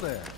there.